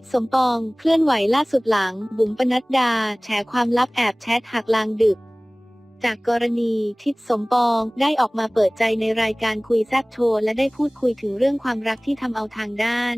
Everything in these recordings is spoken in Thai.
ศสมปอง เคลื่อนไหวล่าสุดหลัง บุ๋มปนัดดา แฉความลับแอบแชทหักลางดึก จากกรณีทิศสมปองได้ออกมาเปิดใจในรายการคุยแซบโชว์และได้พูดคุยถึงเรื่องความรักที่ทำเอาทางด้าน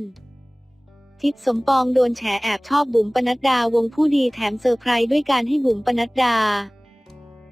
ทิศสมปองโดนแฉแอบชอบบุ๋มปนัดดาวงผู้ดีแถมเซอร์ไพรส์ด้วยการให้บุ๋มปนัดดา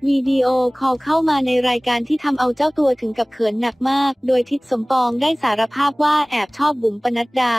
วิดีโอคอลเข้ามาในรายการที่ทำเอาเจ้าตัวถึงกับเขินหนักมาก โดยทิศสมปองได้สารภาพว่าแอบชอบบุ๋มปนัดดา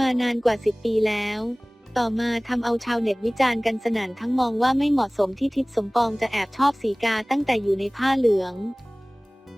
มานานกว่า 10 ปีแล้ว ต่อมาทำเอาชาวเน็ตวิจารณ์กันสนั่นทั้งมองว่าไม่เหมาะสมที่ทิศสมปองจะแอบชอบสีกาตั้งแต่อยู่ในผ้าเหลือง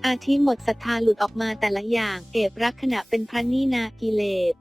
อาทิหมดศรัทธาหลุดออกมาแต่ละอย่าง เอบรักขณะเป็นพระนี่นากิเลส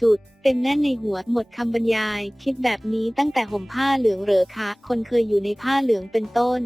จุดเต็มแน่นในหัวหมดคำบรรยาย คิดแบบนี้ตั้งแต่ห่มผ้าเหลืองเหรอคะ คนเคยอยู่ในผ้าเหลืองเป็นต้น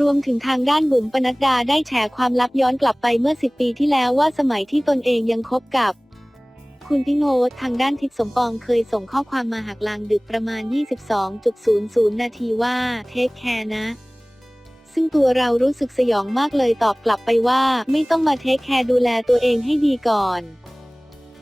รวมถึงทางด้านบุ๋มปนัดดาได้แฉความลับย้อนกลับไปเมื่อ 10 ปีที่แล้วว่าสมัยที่ตนเองยังคบกับ คุณพี่โน้ตทางด้านทิศสมปองเคยส่งข้อความมาหักลางดึกประมาณ 22.00 นาทีว่า เทคแคร์นะ ซึ่งตัวเรารู้สึกสยองมากเลยตอบกลับไปว่าไม่ต้องมาเทคแคร์ดูแลตัวเองให้ดีก่อน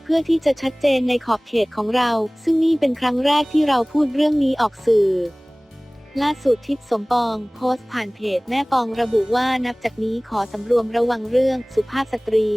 เพื่อที่จะชัดเจนในขอบเขตของเรา ซึ่งนี่เป็นครั้งแรกที่เราพูดเรื่องนี้ออกสื่อล่าสุดทิศสมปอง โพสต์ผ่านเพจแม่ปองระบุว่านับจากนี้ขอสำรวมระวังเรื่องสุภาพสตรี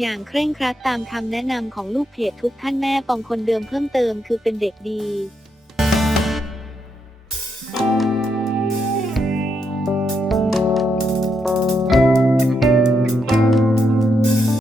อย่างเคร่งครัดตามคำแนะนำของลูกเพจทุกท่านแม่ปองคนเดิมเพิ่มเติมคือเป็นเด็กดี